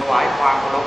ถวายความเคารพ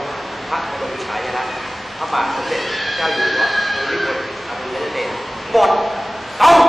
พระบรมฉายาลักษณ์พระบาทสมเด็จเจ้าอยู่หัวภูมิพลอดุลยเดชหมดต้อง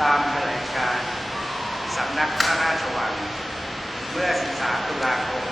ตามแถลงการสำนักพระราชวัง เมื่อ 13 ตุลาคม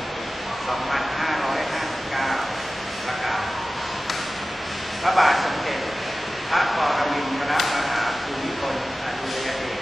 2559 ประกาศ พระบาทสมเด็จพระปรมินทรมหาภูมิพลอดุลยเดช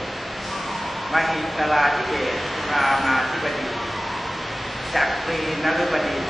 มหิดลาธิเบศรามาธิบดี จักรีนฤบดิน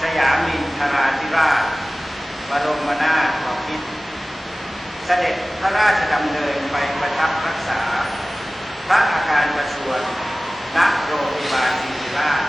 สยามินทราธิราช บรมนาถบพิตรเสด็จพระราชดำเนินไปประทับรักษา พระอาการประชวนณโรงพยาบาลศิริราช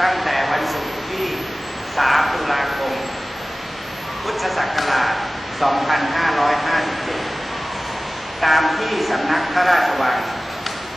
ตั้งแต่วันศุกร์ที่ 3 ตุลาคม พุทธศักราช 2557 ตามที่สำนักพระราชวัง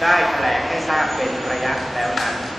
ได้แถลงให้ทราบเป็นระยะแล้วนั้น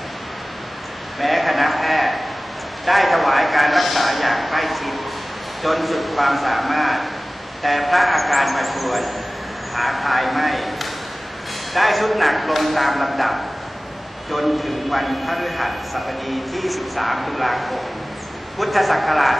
แม้คณะแพทย์ได้ถวายการรักษาอย่างใกล้ชิด จนสุดความสามารถ แต่พระอาการประชวน หาคลายไม่ ได้สุดหนักลงตามลำดับ จนถึงวันพฤหัสบดีที่ 13 ตุลาคม พุทธศักราช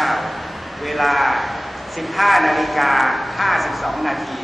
2559 เวลา 15 นาฬิกา 52 นาที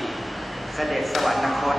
เสด็จสวรรคต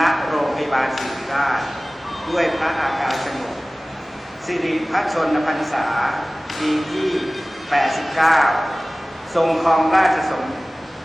ณโรงพยาบาลศิริราช ด้วยพระอาการสงบสิริพระชนพรรษา ปีที่ 89 ทรงครองราชสม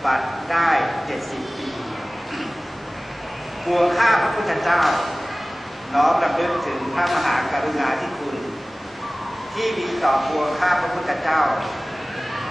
บัติได้ 70 ปีปวงข้าพระพุทธเจ้า น้อมรำลึกถึงพระมหากรุณาธิคุณ ที่มีต่อปวงข้าพระพุทธเจ้า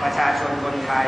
ประชาชนคนไทย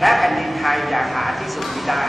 และแผ่นดินไทยอย่างหาที่สุดมิได้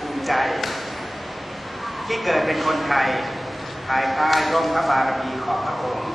ภูมิใจ ที่เกิดเป็นคนไทย ภายใต้ร่มพระบารมีของพระองค์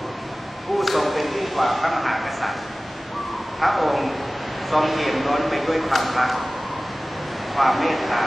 ผู้ทรงเป็นยิ่งกว่าพระมหากษัตริย์ พระองค์ทรงเปี่ยมล้นไปด้วยความรัก ความเมตตา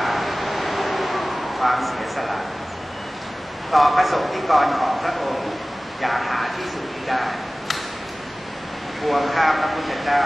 ความเสียสละ ต่อพระสงฆ์นิกรของพระองค์อย่าหาที่สุดมิได้พวงข้าพระพุทธเจ้า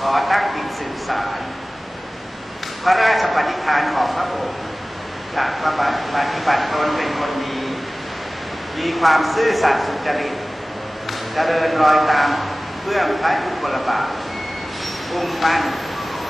ขอตั้งจิตสื่อสาร พระราชปฏิภาณของพระองค์จากปฏิบัติปฏิบัติตนเป็นคนดี มีความซื่อสัตย์สุจริตเจริญรอยตามเพื่องพระยุคลบาทมุ่งมั่น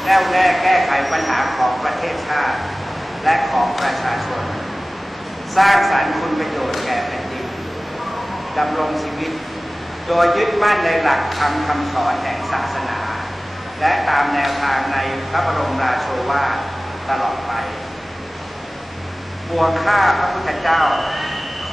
แน่วแน่แก้ไขปัญหาของประเทศชาติ และของประชาชน สร้างสรรค์คุณประโยชน์แก่แผ่นดินดำรงชีวิต โดยยึดมั่นในหลักธรรมคำสอนแห่งศาสนา และตามแนวทางในพระบรมราโชวาทตลอดไปบวงข้าพระพุทธเจ้า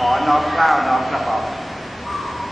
อน้อมกล้าวน้อมกระบอก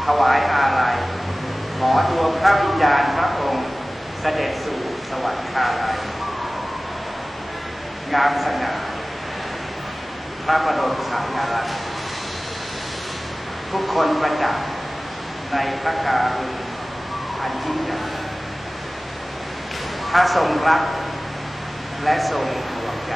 ถวายอาลัย ขอดวงพระวิญญาณพระองค์เสด็จสู่สวรรคาลัย งามสง่าพระบรมสายาลักทุกคนประจักษ์ในพระการุณอันยิ่งใหญ่ถ้าทรงรักและทรงห่วงใย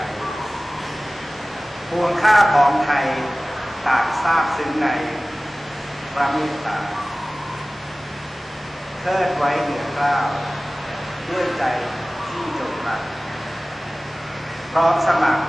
พวงค่าของไทย ตากซาบซึ้งในพระเมตตาเทิดไว้เหนือกล้าวด้วยใจที่จงรักพร้อมสมัคร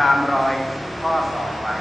ตามรอยที่พ่อสอนไว้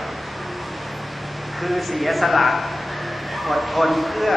คือเสียสละอดทนเพื่อ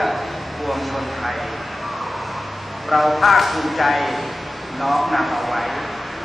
ปวงชนไทย เราภาคภูมิใจน้อมนำเอาไว้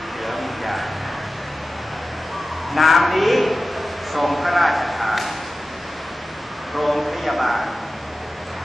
เหลือวิญญาณนามนี้ทรงพระราช โรงพยาบาล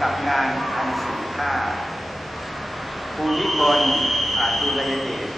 กับงานอันสูงค่าภูมิพลอาดุลยเดช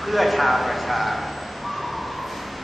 เพื่อชาวประชา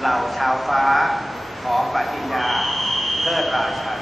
เหล่าชาวฟ้าขอปฏิญญาเทิดราชัน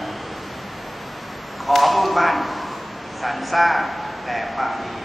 ขอมุ่งมั่นสรรสร้างแต่ความดี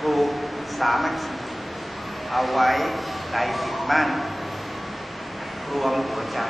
ปลูกสามัคคีเอาไว้ในจิตมั่น รวมหัวใจ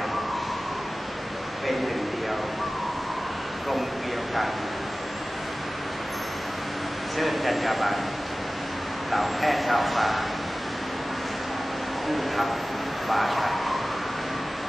เป็นหนึ่ง ยวตรงเดียวกันเชิญจัญญาบันเหล่าแพทย์ชาวฟ้าผู้ทำบาชัน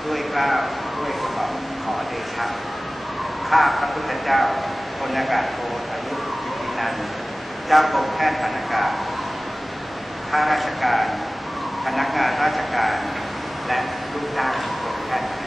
ด้วยกล้าวด้วยกระบอกขอเดชะข้าพระพุทธเจ้าพลอากาศโทอายุกิตินันท์เจ้ากรมแพทย์พนากาศข้าราชการ พนักงานราชการ และลูกจ้างกรมแพทย์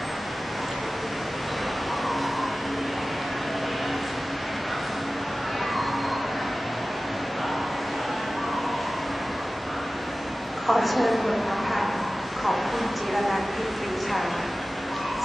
ขอเชิญบทประพันธ์ของคุณจิรนันท์พิพ์ปรีชา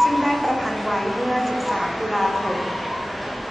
ซึ่งได้ประพันธ์ไว้เมื่อ 13 ตุลาคม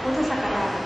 พุทธศักราช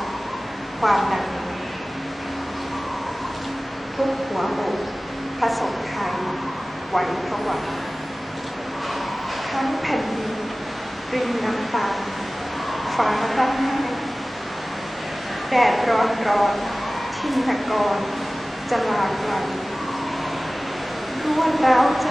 2559 ความดังนี้ทุกหัวอกผสมไทยไหวผวาทั้งแผ่นดินรินน้ำตาฟ้าร่ำไห้แดดร้อนร้อนทินกร จะลาไกลร่วนร้าวใจ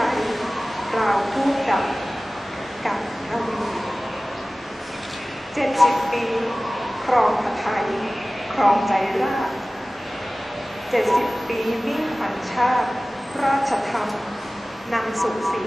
ราวพูดดับกับทวีเจ็ดสิบปีครองพระไทยครองใจราชเจ็ดสิบปีวิ่งขวัญชาติ ราชธรรมนำสุขสี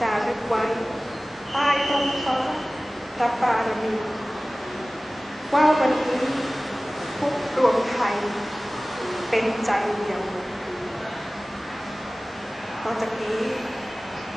จารึกไว้ใต้ร่มฟ้าพระปารมี ว่าวันนี้ทุกรวมไทย เป็นใจเดียวต่อจากนี้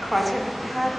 ขอเชิญทุกท่าน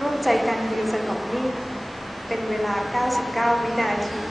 ร่วมใจกันยืนสงบนิ่งเป็นเวลา 99 วินาที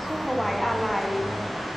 เพื่อถวายอาลัย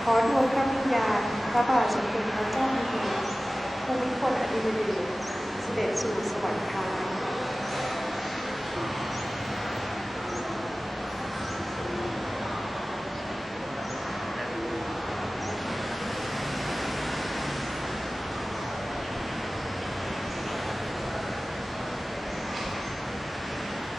ขอดวงพระวิญญาณพระบาทสมเด็จพระเจ้าอยู่หัวภูมิพลอดุลยเดชเสด็จสู่สวรรคา